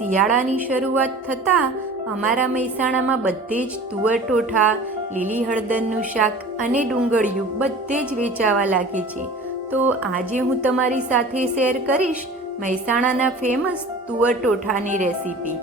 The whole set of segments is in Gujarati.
શિયાળાની શરૂઆત થતાં અમારા મહેસાણામાં બધે જ તુવર ટોઠા લીલી હળદરનું શાક અને ડુંગળિયું બધે જ વેચાવા લાગે છે. તો આજે હું તમારી સાથે શેર કરીશ મહેસાણાના ફેમસ તુવર ટોઠાની રેસીપી.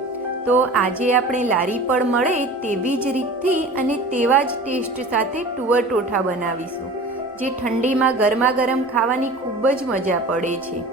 તો આજે આપણે લારી પણ મળે તેવી જ રીતથી અને તેવા જ ટેસ્ટ સાથે તુવર ટોઠા બનાવીશું, જે ઠંડીમાં ગરમા ગરમ ખાવાની ખૂબ જ મજા પડે છે.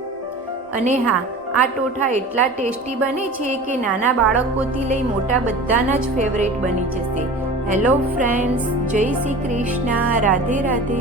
અને હા આ ટોઠા એટલા ટેસ્ટી બને છે કે નાના બાળકોથી લઈ મોટા બધાના જ ફેવરેટ બની જશે. હેલો ફ્રેન્ડ્સ જય શ્રી કૃષ્ણ, રાધે રાધે.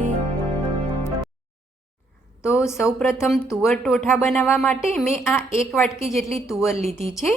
તો સૌપ્રથમ તુવર ટોઠા બનાવવા માટે મેં આ એક વાટકી જેટલી તુવર લીધી છે,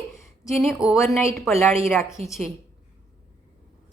જેને ઓવરનાઇટ પલાળી રાખી છે.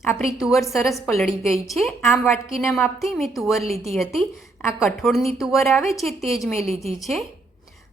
આપણી તુવર સરસ પલળી ગઈ છે. આમ વાટકીના માપથી મેં તુવર લીધી હતી. આ કઠોળની તુવર આવે છે તે જ મેં લીધી છે.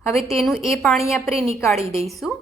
હવે તેનું એ પાણી આપણે નીકાળી દઈશું.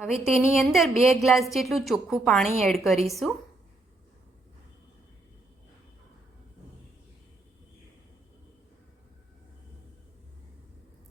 હવે તેની અંદર બે ગ્લાસ જેટલું ચોખ્ખું પાણી એડ કરીશું.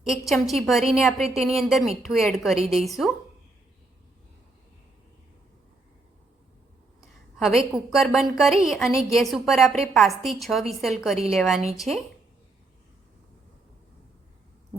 એક ચમચી ભરીને આપણે તેની અંદર મીઠું એડ કરી દઈશું. હવે કુકર બંધ કરી અને ગેસ ઉપર આપણે પાંચથી છ વિસલ કરી લેવાની છે.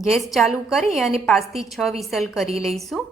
ગેસ ચાલુ કરી અને પાંચથી છ વિસલ કરી લઈશું.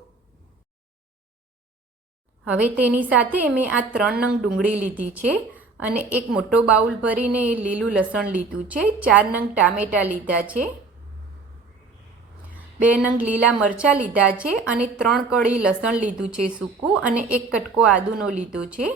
હવે તેની સાથે મેં આ ત્રણ નંગ ડુંગળી લીધી છે અને એક મોટો બાઉલ ભરીને લીલું લસણ લીધું છે. ચાર નંગ ટામેટાં લીધા છે. બે નંગ લીલા મરચાં લીધા છે અને ત્રણ કળી લસણ લીધું છે સૂકું અને એક કટકો આદુનો લીધો છે.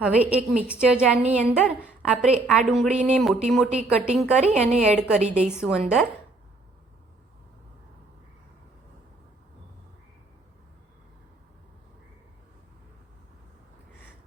હવે એક મિક્સચર જારની અંદર આપણે આ ડુંગળીને મોટી મોટી કટિંગ કરી અને એડ કરી દઈશું અંદર.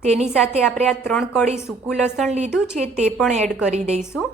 તેની સાથે આપણે આ ત્રણ કળી સૂકું લસણ લીધું છે તે પણ એડ કરી દઈશું.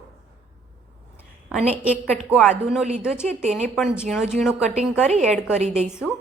અને એક કટકો આદુનો લીધો છે તેને પણ ઝીણો ઝીણો કટિંગ કરી એડ કરી દઈશું.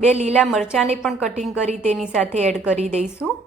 બે લીલા મરચાંને પણ કટિંગ કરી તેની સાથે એડ કરી દઈશું.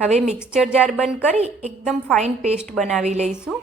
હવે મિક્સચર જાર બંધ કરી એકદમ ફાઇન પેસ્ટ બનાવી લઈશું.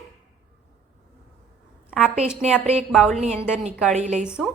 આ પેસ્ટને આપણે એક બાઉલની અંદર નીકાળી લઈશું.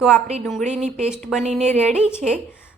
તો આપણી ડુંગળીની પેસ્ટ બનીને રેડી છે.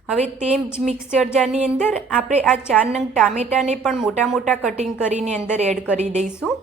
હવે તેમ જ મિક્સચર જારની અંદર આપણે આ ચાર નંગ ટામેટાને પણ મોટા મોટા કટિંગ કરીને અંદર એડ કરી દઈશું.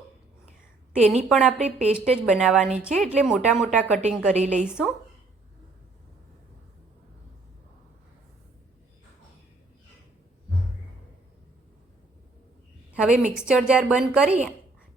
તેની પણ આપણે પેસ્ટ જ બનાવવાની છે એટલે મોટા મોટા કટિંગ કરી લઈશું. હવે મિક્સચર જાર બંધ કરી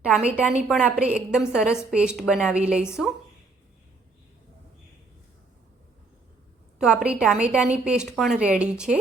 ટામેટાની પણ આપણે એકદમ સરસ પેસ્ટ બનાવી લઈશું. તો આપણી ટામેટાની પેસ્ટ પણ રેડી છે.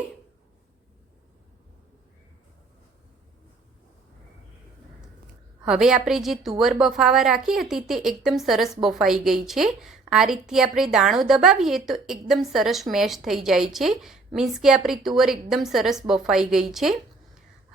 હવે આપણે જે તુવર બફાવા રાખી હતી તે એકદમ સરસ બફાઈ ગઈ છે. આ રીતથી આપણે દાણો દબાવીએ તો એકદમ સરસ મેશ થઈ જાય છે. મીન્સ કે આપણી તુવર એકદમ સરસ બફાઈ ગઈ છે.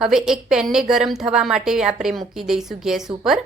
હવે એક પેનને ગરમ થવા માટે આપણે મૂકી દઈશું ગેસ ઉપર.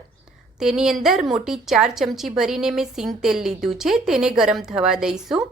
તેની અંદર મોટી ચાર ચમચી ભરીને મેં સિંગ તેલ લીધું છે, તેને ગરમ થવા દઈશું.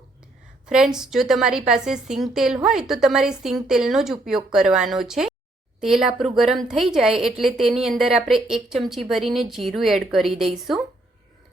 ફ્રેન્ડ્સ, જો તમારી પાસે સિંગ તેલ હોય તો તમારે સિંગ તેલનો જ ઉપયોગ કરવાનો છે. તેલ આપણું ગરમ થઈ જાય એટલે તેની અંદર આપણે એક ચમચી ભરીને જીરું એડ કરી દઈશું.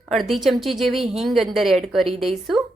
અડધી ચમચી જેવી હિંગ અંદર એડ કરી દઈશું.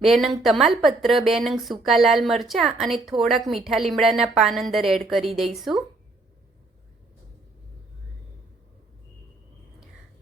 બે નંગ તમાલપત્ર, બે નંગ સૂકા લાલ મરચાં અને થોડાક મીઠા લીમડાના પાન અંદર એડ કરી દઈશું.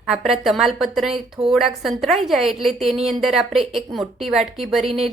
આપણા તમાલપત્રને થોડાક સંતરાઈ જાય એટલે તેની અંદર આપણે એક મોટી વાટકી ભરીને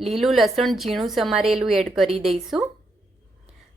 લીલું લસણ ઝીણું સમારેલું એડ કરી દઈશું.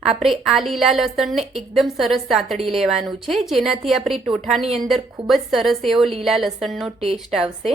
આપણે આ લીલા લસણને એકદમ સરસ સાંતળી લેવાનું છે. જેનાથી આપણી ટોઠાની અંદર ખૂબ જ સરસ એવો લીલા લસણનો ટેસ્ટ આવશે.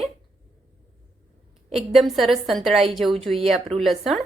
એકદમ સરસ સંતળાઈ જવું જોઈએ આપણું લસણ.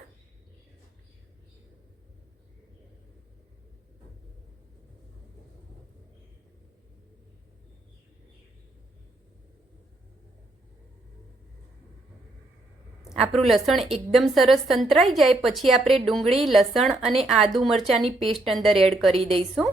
આપણું લસણ એકદમ સરસ સંતરાઈ જાય, પછી આપણે ડુંગળી, લસણ અને આદુ મરચાંની પેસ્ટ અંદર એડ કરી દઈશું.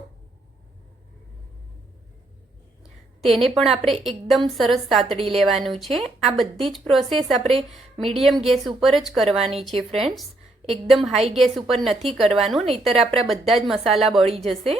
તેને પણ આપણે એકદમ સરસ સાતડી લેવાનું છે. આ બધી જ પ્રોસેસ આપણે મીડિયમ ગેસ ઉપર જ કરવાની છે ફ્રેન્ડ્સ એકદમ હાઈ ગેસ ઉપર નથી કરવાનું, નહીતર આપણા બધા જ મસાલા બળી જશે.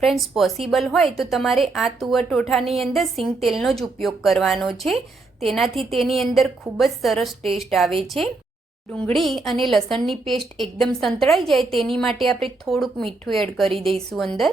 ફ્રેન્ડ્સ પોસિબલ હોય તો તમારે આ તુવર ટોઠાની અંદર સિંગ તેલનો જ ઉપયોગ કરવાનો છે. તેનાથી તેની અંદર ખૂબ જ સરસ ટેસ્ટ આવે છે. ડુંગળી અને લસણની પેસ્ટ એકદમ સંતળાઈ જાય તેની માટે આપણે થોડુંક મીઠું એડ કરી દઈશું અંદર.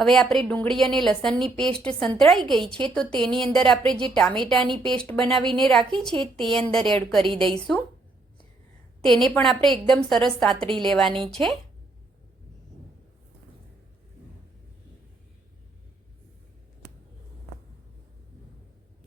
હવે આપણે ડુંગળી અને લસણની પેસ્ટ સંતળાઈ ગઈ છે, તો તેની અંદર આપણે જે ટામેટાની પેસ્ટ બનાવીને રાખી છે, તે અંદર એડ કરી દઈશું. તેને પણ આપણે એકદમ સરસ સાતરી લેવાની છે.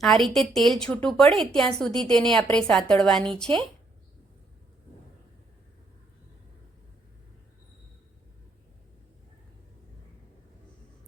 આ રીતે તેલ છૂટું પડે, ત્યાં સુધી તેને આપણે સાતળવાની છે.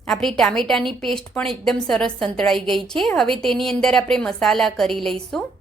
આપણી ટામેટાની પેસ્ટ પણ એકદમ સરસ સંતળાઈ ગઈ છે. હવે તેની અંદર આપણે મસાલા કરી લઈશું.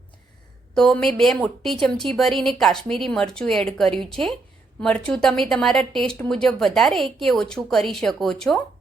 તો મેં બે મોટી ચમચી ભરીને કાશ્મીરી મરચું એડ કર્યું છે. મરચું તમે તમારા ટેસ્ટ મુજબ વધારે કે ઓછું કરી શકો છો.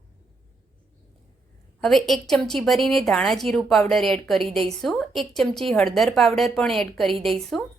હવે એક ચમચી ભરીને ધાણા જીરું પાવડર એડ કરી દઈશું. એક ચમચી હળદર પાવડર પણ એડ કરી દઈશું.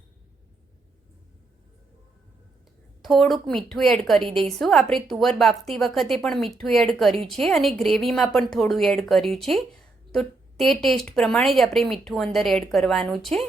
થોડુંક મીઠું એડ કરી દઈશું. આપણે તુવર બાફતી વખતે પણ મીઠું એડ કર્યું છે અને ગ્રેવીમાં પણ થોડું એડ કર્યું છે. તો તે ટેસ્ટ પ્રમાણે જ આપણે મીઠું અંદર એડ કરવાનું છે.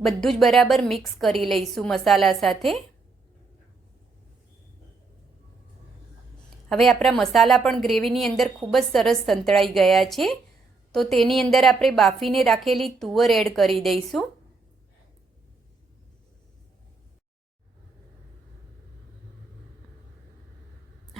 બધું જ બરાબર મિક્સ કરી લઈશું મસાલા સાથે. હવે આપણા મસાલા પણ ગ્રેવીની અંદર ખૂબ જ સરસ સંતળાઈ ગયા છે. તો તેની અંદર આપણે બાફીને રાખેલી તુવર એડ કરી દઈશું.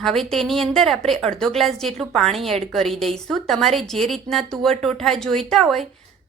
હવે તેની અંદર આપણે અડધો ગ્લાસ જેટલું પાણી એડ કરી દઈશું. તમારે જે રીતના તુવર ટોઠા જોઈતા હોય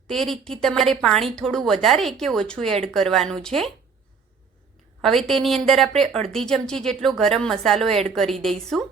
તે રીતથી તમારે પાણી થોડું વધારે કે ઓછું એડ કરવાનું છે. હવે તેની અંદર આપણે અડધી ચમચી જેટલો ગરમ મસાલો એડ કરી દઈશું.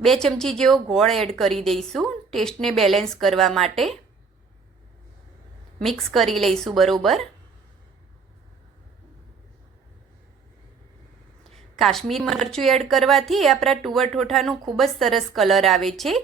બે ચમચી જેવો ગોળ એડ કરી દઈશું ટેસ્ટને બેલેન્સ કરવા માટે. મિક્સ કરી લઈશું બરોબર. કાશ્મીર મરચું એડ કરવાથી આપણા ટુવર ઠોઠાનો ખૂબ જ સરસ કલર આવે છે.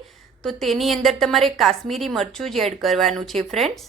તો તેની અંદર તમારે કાશ્મીરી મરચું જ એડ કરવાનું છે ફ્રેન્ડ્સ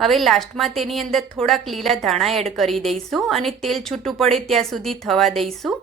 હવે લાસ્ટમાં તેની અંદર થોડાક લીલા ધાણા એડ કરી દઈશું અને તેલ છૂટું પડે ત્યાં સુધી થવા દઈશું.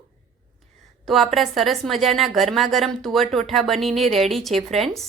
તો આપણા સરસ મજાના ગરમા ગરમ તુવર ટોઠા બનીને રેડી છે ફ્રેન્ડ્સ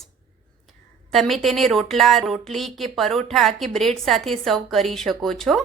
તમે તેને રોટલા, રોટલી કે પરોઠા કે બ્રેડ સાથે સર્વ કરી શકો છો.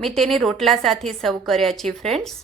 મેં તેને રોટલા સાથે સર્વ કર્યા છે ફ્રેન્ડ્સ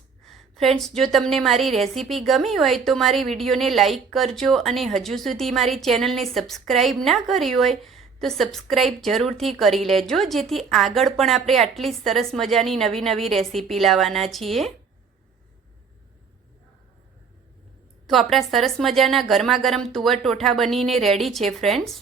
ફ્રેન્ડ્સ જો તમને મારી રેસીપી ગમી હોય તો મારી વિડીયોને લાઇક કરજો અને હજુ સુધી મારી ચેનલને સબસ્ક્રાઈબ ના કરી હોય તો સબસ્ક્રાઈબ જરૂરથી કરી લેજો, જેથી આગળ પણ આપણે આટલી સરસ મજાની નવી નવી રેસીપી લાવવાના છીએ. તો આપણા સરસ મજાના ગરમા ગરમ તુવર ટોઠા બનીને રેડી છે ફ્રેન્ડ્સ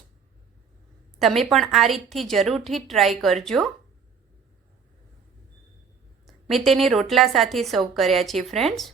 તમે પણ આ રીતથી જરૂરથી ટ્રાય કરજો. મેં તેને રોટલા સાથે સર્વ કર્યા છે ફ્રેન્ડ્સ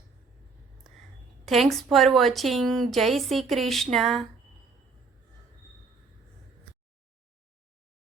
થેન્ક્સ ફોર વોચિંગ જય શ્રી કૃષ્ણ.